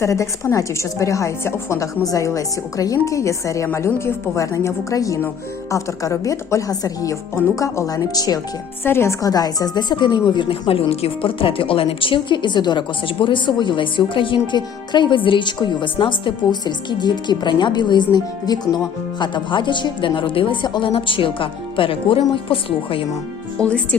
Серед експонатів, що зберігаються у фондах музею Лесі Українки, є серія малюнків Повернення в Україну. Авторка робіт Ольга Сергіїв, онука Олени Пчілки. Серія складається з десяти неймовірних малюнків: портрети Олени Пчілки, Ізидори Косач Борисової, Лесі Українки, краєвець з річкою, весна в степу, сільські дітки, прання білизни, вікно, хата в Гадячі, де народилася Олена Пчілка. Перекуримо й послухаємо. У листі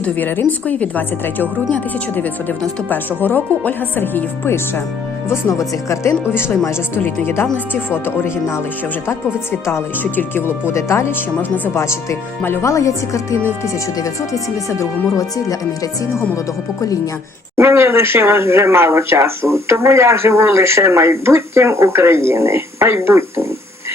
довіри римської від 23 грудня 1991 року Ольга Сергіїв пише. В основу цих картин увійшли майже столітньої давності фото-оригінали, що вже так повицвітали, що тільки в лупу деталі ще можна забачити. Малювала я ці картини в 1982 році для еміграційного молодого покоління. Мені лишилось вже мало часу, тому я живу лише майбутнім України. Майбутнім.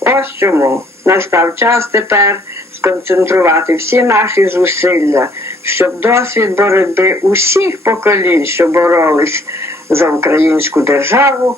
Ось чому настав час тепер сконцентрувати всі наші зусилля, щоб досвід боротьби усіх поколінь, що боролись за українську державу,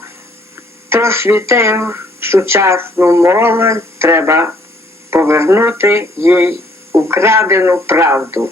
просвітив сучасну молодь, треба повернути їй украдену правду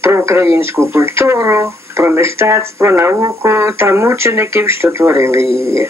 про українську культуру, про мистецтво, науку та мучеників, що творили її.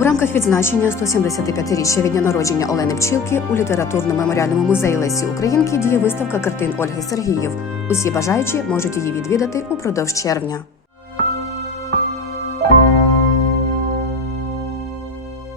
У рамках відзначення 175-річчя від дня народження Олени Пчілки у літературно-меморіальному музеї Лесі Українки діє виставка картин Ольги Сергіїв. Усі бажаючі можуть її відвідати упродовж червня.